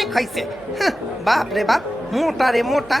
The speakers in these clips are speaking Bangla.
অনেক হয়েছে হ্যাঁ, বাপ রে বাপ মোটা রে মোটা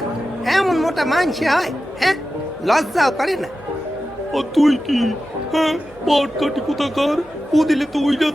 এমন মোটা মানসে হয় হ্যাঁ? লজ্জাও করে না। আর তুই কি? হ্যাঁ পাট কাটি কোথাকার? ও দিলে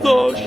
যাস।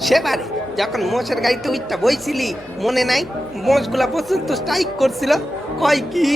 সেবারে যখন মোষের গাড়িতে উইটটা বইছিলি মনে নাই? মোষগুলা পর্যন্ত স্ট্রাইক করছিল। কয় কি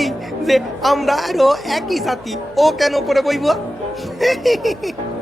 যে আমরা আরও একই সাথী ও কেন পরে বইব?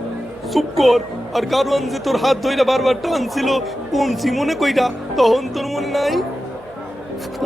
চুপ কর। আর গারোয়ান যে তোর হাত ধইরা বারবার টানছিল পঞ্চি মনে কইরা, তখন তোর মনে নাই?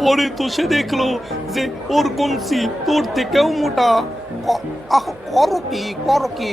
পরে তো সে দেখল যে ওর কনসি তোর থেকেও মোটা। করো কি করো কি?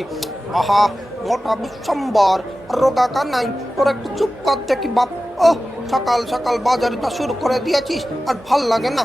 আহা, মোটা বিশ্বম্বর রোগা কানাই তোর একটু চুপ কর দেখি বাপ। ও সকাল সকাল বাজারটা শুরু করে দিয়েছিস, আর ভালো লাগে না।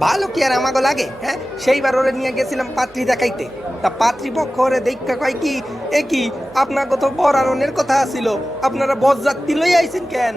ভালো কি আর আমাকে লাগে হ্যাঁ? সেইবার ওরে নিয়ে গেছিলাম পাত্রী দেখাইতে। তা পাত্রীপক্ষ ওরে দেখা কয় কি এ কি আপনার কত বরারণের কথা আছিল আপনারা বরযাত্রী লই আইছেন কেন?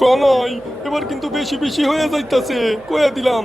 কানাই এবার কিন্তু বেশি বেশি হয়ে যাইতাছে কয়া দিলাম।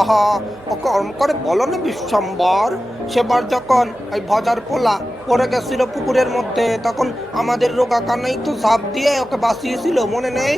আহা ও কর্ম করে বলো না বিশ্বম্বর। সেবার যখন ওই ভজার পোলা পড়ে গেছিল পুকুরের মধ্যে তখন আমাদের রোগা কানাই তো ঝাঁপ দিয়ে ওকে বাঁচিয়েছিল মনে নেই?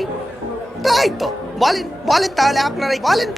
তাই তো বলেন বলেন তাহলে আপনারাই বলেন।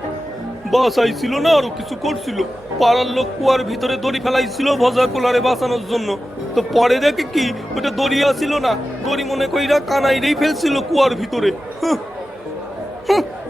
বাসাই ছিল না, আরও কিছু করছিল। পাড়ার লোক কুয়ার ভিতরে দড়ি ফেলাইছিল ভজার পোলারে বাঁচানোর জন্য। তো পরে দেখে কি ওটা দড়ি আসিল না, দড়ি মনে কইরা কানাইরেই ফেলছিল কুয়ার ভিতরে।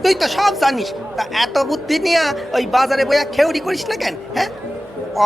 তুই তো সব জানিস। তা এত বুদ্ধি নিয়ে ওই বাজারে বইয়া খেউরি করিস না কেন হ্যাঁ?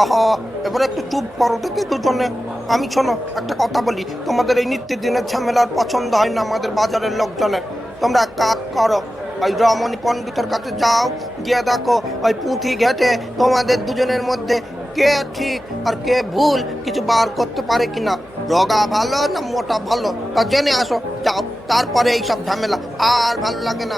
আহা এবার একটু চুপ করো দেখি দুজনে। আমি শোনো, একটা কথা বলি। তোমাদের এই নিত্যদিনের ঝামেলার পছন্দ হয় না আমাদের বাজারের লোকজনের। তোমরা এক কাজ করো ওই রমণী পণ্ডিতের কাছে যাও, গিয়ে দেখো ওই পুঁথি ঘেটে তোমাদের দুজনের মধ্যে কে ঠিক আর কে ভুল কিছু বার করতে পারে কিনা। রোগা ভালো না মোটা ভালো? তা জেনে আসো, যাও, তারপরে এইসব ঝামেলা আর ভালো লাগে না।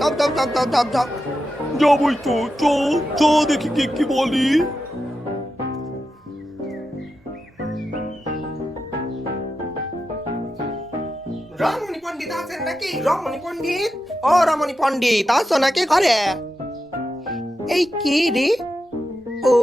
যাও যাও যাও যাও যাও যাও। যাবই তো চো চো দেখি কে কি বলি। আছেন নাকি? রমণী পণ্ডিত? ও রমণী পণ্ডিত আসো নাকি ঘরে। এই কি রে? ও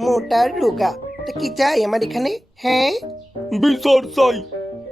মোটার রোগা। তা কি চাই আমার এখানে? হ্যাঁ? বিচার চাই।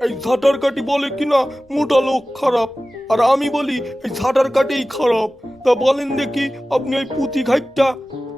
এই ঝাঁটার কাটি বলে কিনা মোটা লোক খারাপ। আর আমি বলি এই ঝাঁটার কাটেই খারাপ। তা বলেন দেখি আপনি ওই পুঁতি ঘাটটা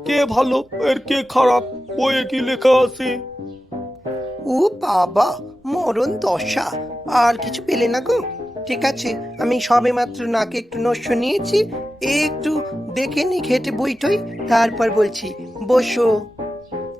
কে ভালো এর কে খারাপ? বইয়ে কি লেখা আছে? ও বাবা মরণ দশা। আর কিছু পেলে না গো? ঠিক আছে আমি সবে মাত্র নাকে একটু নস্য নিয়েছি একটু দেখে নি ঘেটে বইটই তারপর বলছি বসো।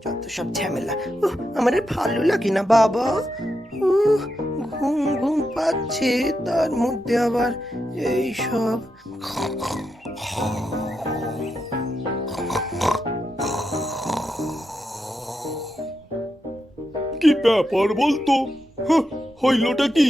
যত সব ঝামেলা উহ, আমার ভালো লাগে না বাবা। ঘুম ঘুম পাচ্ছে তার মধ্যে আবার এই সব। কি ব্যাপার বলতো? হাহ, হইলটা কি?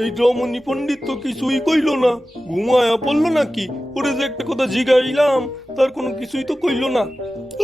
এই রমণী পণ্ডিত তো কিছুই কইল না। ঘুমায়া পড়ল নাকি? ওরে যে একটা কথা জিগাইলাম তার কোনো কিছুই তো কইল না।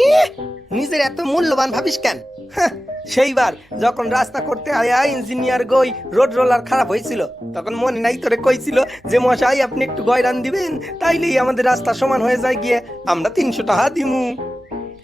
ইহ, নিজের এত মূল্যবান ভাবিস কেন? হাহ, সেইবার যখন রাস্তা করতে আয়া ইঞ্জিনিয়ার গই রোড রোলার খারাপ হয়েছিল তখন মনে নাই তোরে কইছিল যে মশাই আপনি একটু গয়রান দিবেন তাইলেই আমাদের রাস্তা সমান হয়ে যায় গিয়ে আমরা তিনশো টাকা দিমু।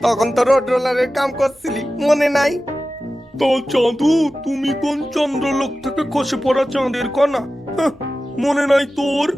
তখন তো রোড রোলারের কাম করছিলি মনে নাই? তো চাঁদু তুমি কোন চন্দ্রলোক থেকে খসে পড়া চাঁদের কণা মনে নাই তোর?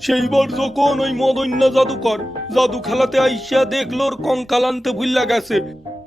সেইবার যখন ওই মদন্যা জাদুকর জাদু খেলাতে আইসা দেখল ওর কঙ্কাল আনতে ভুল্লা গেছে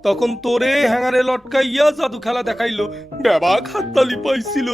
তখন তোরে হ্যাঙ্গারে লটকাইয়া জাদু খেলা দেখাইলো ব্যাবাক হাততালি পাইছিল।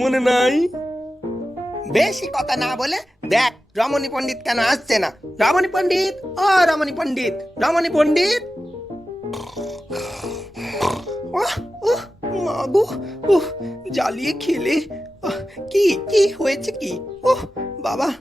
মনে নাই? বেশি কথা না বলে দেখ রমণী পণ্ডিত কেন আসছে না? রমণী পণ্ডিত ও রমণী পণ্ডিত রমণী পণ্ডিত। আহ, মা উহ, জ্বালিয়ে খেলে। কি কি হয়েছে কি? ওহ বাবা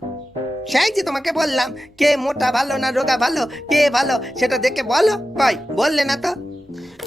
সেই যে তোমাকে বললাম কে মোটা ভালো না রোগা ভালো কে ভালো সেটা দেখে বলো। ভাই বললে না তো।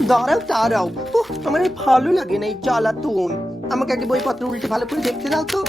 দাঁড়াও দাঁড়াও। উহ, আমার ভালো লাগে না এই জ্বালাতুন। আমাকে আগে বইপত্র উল্টে ভালো করে দেখতে দাও তো।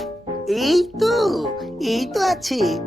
এই তো এই তো আছে।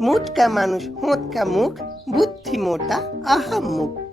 মোটকা মানুষ মোটকা মুখ বুদ্ধি মোটা আহা মুখ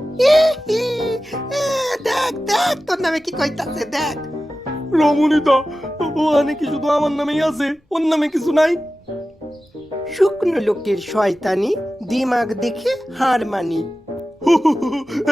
দেখ দেখ তোর নামে কি কইতাছে দেখ। রমণীতা ওখানে কি শুধু আমার নামেই আছে? ওর নামে কিছু নাই? শুকনো লোকের শয়তানি দিমাগ দেখে হার মানি।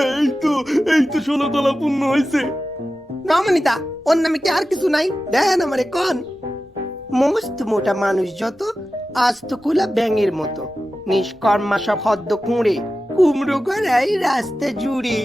এই তো এই তো ষোলো তলা পূর্ণ হয়েছে রমণীতা ওর নামে কি আর কিছু নাই? দেন আমারে কন। মস্ত মোটা মানুষ যত আস্ত কোলা ব্যাঙের মতো। নিষ্কর্মা সব হদ্দ কুঁড়ে। কুমড়ো গড়াই রাস্তা জুড়ে।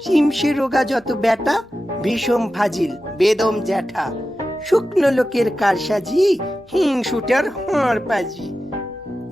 শিমশে রোগা যত বেটা ভীষণ ফাজিল, বেদম জ্যাঠা। শুকনো লোকের কারসাজি হিংসুটার হাঁড় পাজি।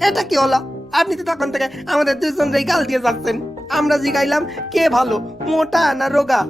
এটা কি হলো? আপনি তো তখন থেকে আমাদের দুজন দুজনরাই গাল দিয়ে যাচ্ছেন। আমরা জিগাইলাম কে ভালো, মোটা না রোগা?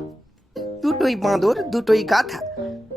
দুটোই বাঁদর, দুটোই গাধা।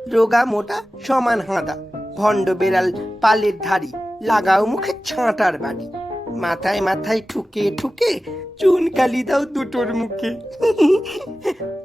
রোগা, মোটা, সমান হাঁদা, ভণ্ড বেড়াল, পালের ধারি। লাগাও মুখে ছাঁটার বাড়ি মাথায় মাথায় ঠুকে ঠুকে চুন কালি দাও দুটোর মুখে।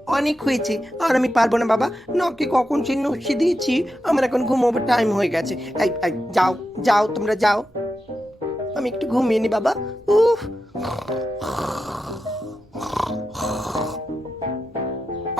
অনেক হয়েছে, আর আমি পারব না বাবা। নকে কখন সে নসি দিয়েছি, আমার এখন ঘুমোবার টাইম হয়ে গেছে। যাও যাও, তোমরা যাও। আমি একটু ঘুমিয়ে নি বাবা। উফ।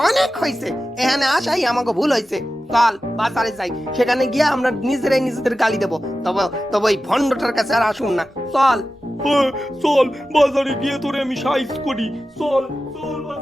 অনেক হয়েছে, এখানে আসাই আমাকে ভুল হয়েছে। চল বাজারে যাই। সেখানে গিয়ে আমরা নিজেরাই নিজেদের গালি দেবো। তবে তবে ওই ভণ্ডটার কাছে আর আসুন না। চল। হ্যাঁ চল, বাজারে গিয়ে তোরে আমি সাইজ করি। চল চল।